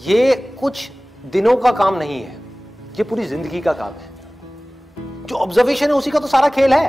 ये कुछ दिनों का काम नहीं है, ये पूरी ज़िंदगी का काम है। जो ऑब्जर्वेशन है, उसी का तो सारा खेल है।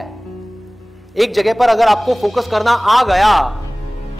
एक जगह पर अगर आपको फोकस करना आ गया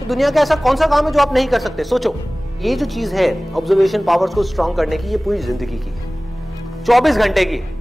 तो दुनिया का ऐसा कौन सा काम है जो आप नहीं कर सकते? सोचो, ये जो चीज़ है ऑब्जर्वेशन पावर्स को स्ट्रांग करने की, ये पूरी ज़िंदगी की है। 24 घंटे की है।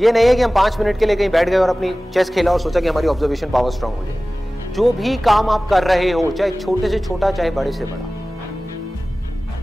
ये नहीं है कि हम पाँच मिनट के लिए कहीं बैठ गए और अपनी चेस खेला और सोचा कि हमारी ऑब्जर्वेशन पावर स्ट्रांग हो जाए। जो भी काम आप कर रहे हो, चाहे छोटे से छोटा, चाहे बड़े से बड़ा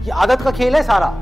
ये आदत का खेल है सारा।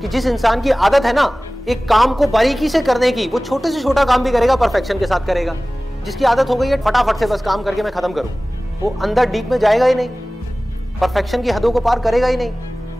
कि जिस इंसान की आदत है ना, एक काम को बारीकी से करने की, वो छोटे से छोटा काम भी करेगा, परफेक्शन के साथ करेगा। जिसकी आदत हो गई है, फटाफट से बस काम करके मैं खत्म करूँ। वो अंदर डीप में जाएगा ही नहीं। परफेक्शन की हदों को पार करेगा ही नहीं।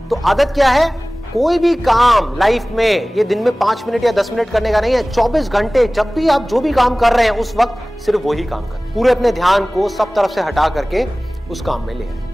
तो आदत क्या है? कोई भी काम लाइफ में, ये दिन में पाँच मिनट या दस मिनट करने का नहीं है, चौबीस घंटे जब भी आप जो भी काम कर रहे हैं, उस वक्त सिर्फ़ वही काम कर। पूरे अपने ध्यान को सब तरफ़ से हटा करके उस काम में ले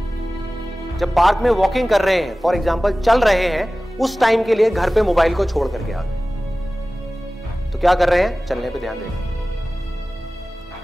जब पार्क में वॉकिंग कर रहे हैं फॉर एग्ज़ाम्पल चल रहे हैं, उस टाइम के लिए घर पे मोबाइल को छोड़ करके आ गए। तो क्या कर रहे हैं? चलने पे ध्यान दे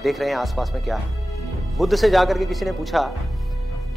देख रहे हैं आसपास में क्या है। बुद्ध से जाकर के किसी ने पूछा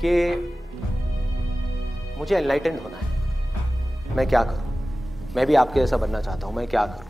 कि मुझे एनलाइटेंड होना है। मैं क्या करूँ? मैं भी आपके जैसा बनना चाहता हूँ, मैं क्या करूँ?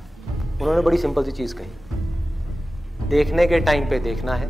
उन्होंने बड़ी सिंपल सी चीज़ कही। देखने के टाइम पे देखना है,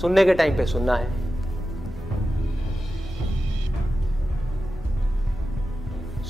सुनने के टाइम पे सुनना है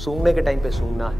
सूंघने के टाइम पे सूंघना है।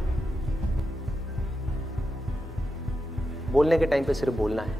बोलने के टाइम पे सिर्फ़ बोलना है।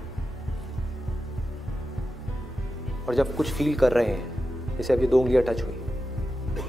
और जब कुछ फील कर रहे हैं, जैसे अभी दो उंगलियाँ टच हुई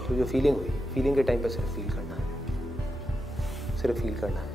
तो जो फीलिंग हुई फीलिंग के टाइम पे सिर्फ़ फील करना है। सिर्फ़ फील करना है।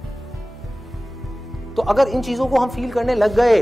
तो अगर इन चीज़ों को हम फील करने लग गए,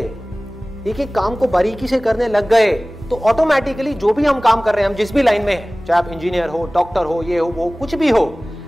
एक एक काम को बारीकी से करने लग गए तो ऑटोमेटिकली जो भी हम काम कर रहे हैं, हम जिस भी लाइन में हैं, चाहे आप इंजीनियर हो डॉक्टर हो, ये हो, वो कुछ भी हो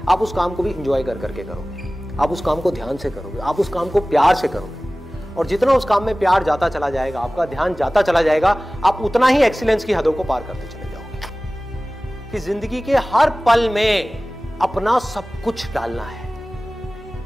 आप उस काम को भी इंजॉय कर करके करोगे। आप उस काम को ध्यान से करोगे। आप उस काम को प्यार से करोगे। और जितना उस काम में प्यार जाता चला जाएगा, आपका ध्यान जाता चला जाएगा, आप उतना ही एक्सीलेंस की हदों को पार करते चले जाओगे। कि ज़िंदगी के हर पल में अपना सब कुछ डालना है।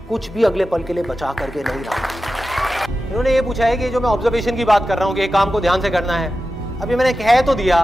कुछ भी अगले पल के लिए बचा करके नहीं रखना इन्होंने ये पूछा है कि जो मैं ऑब्जर्वेशन की बात कर रहा हूँ कि काम को ध्यान से करना है। अभी मैंने कह तो दिया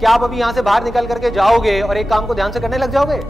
कि आप अभी यहाँ से बाहर निकल करके जाओगे और एक काम को ध्यान से करने लग जाओगे?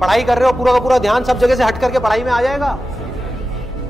पढ़ाई कर रहे हो, पूरा का पूरा ध्यान सब जगह से हट करके पढ़ाई में आ जाएगा।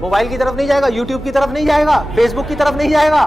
मोबाइल की तरफ़ नहीं जाएगा यूट्यूब की तरफ़ नहीं जाएगा फेसबुक की तरफ़ नहीं जाएगा।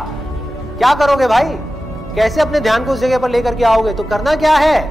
क्या करोगे भाई? कैसे अपने ध्यान को उस जगह पर लेकर के आओगे? तो करना क्या है?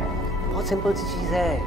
बहुत सिंपल सी चीज़ है।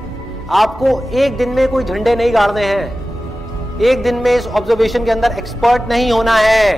आपको एक दिन में कोई झंडे नहीं गाड़ने हैं। एक दिन में इस ऑब्जर्वेशन के अंदर एक्सपर्ट नहीं होना है।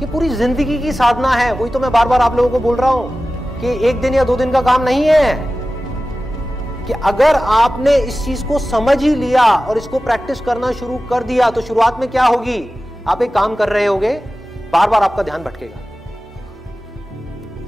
ये पूरी ज़िंदगी की साधना है। वही तो मैं बार बार आप लोगों को बोल रहा हूँ कि एक दिन या दो दिन का काम नहीं है। कि अगर आपने इस चीज़ को समझ ही लिया और इसको प्रैक्टिस करना शुरू कर दिया तो शुरुआत में क्या होगी? आप एक काम कर रहे होगे बार बार आपका ध्यान भटकेगा।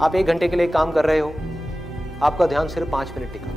आप एक घंटे के लिए काम कर रहे हो, आपका ध्यान सिर्फ़ पाँच मिनट टिका।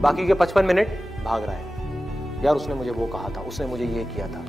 बाकी के पचपन मिनट भाग रहा है। यार, उसने मुझे वो कहा था, उसने मुझे ये किया था।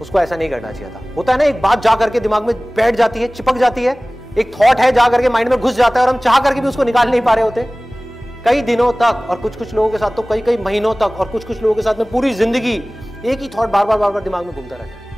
उसको ऐसा नहीं करना चाहिए था। होता है ना, एक बात जा करके दिमाग में बैठ जाती है, चिपक जाती है। एक थॉट है, जा करके माइंड में घुस जाता है और हम चाह करके भी उसको निकाल नहीं पा रहे होते। कई दिनों तक और कुछ कुछ लोगों के साथ तो कई कई महीनों तक और कुछ कुछ लोगों के साथ में पूरी ज़िंदगी एक ही थॉट बार बार बार बार दिमाग में घूमता रहता है।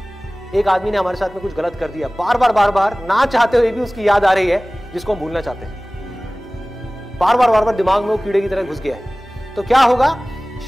एक आदमी ने हमारे साथ में कुछ गलत कर दिया, बार बार बार बार, ना चाहते हुए भी उसकी याद आ रही है, जिसको हम भूलना चाहते हैं। बार बार बार बार दिमाग में वो कीड़े की तरह घुस गया है। तो क्या होगा?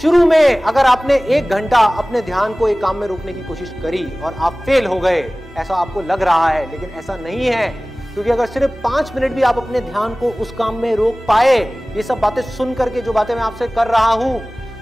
शुरू में अगर आपने एक घंटा अपने ध्यान को एक काम में रोकने की कोशिश करी और आप फेल हो गए, ऐसा आपको लग रहा है, लेकिन ऐसा नहीं है। क्योंकि अगर सिर्फ़ पाँच मिनट भी आप अपने ध्यान को उस काम में रोक पाए, ये सब बातें सुन करके जो बातें मैं आपसे कर रहा हूँ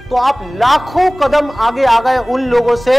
तो आप लाखों कदम आगे आ गए उन लोगों से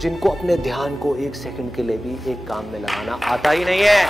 जिनको अपने ध्यान को एक सेकंड के लिए भी एक काम में लगाना आता ही नहीं है।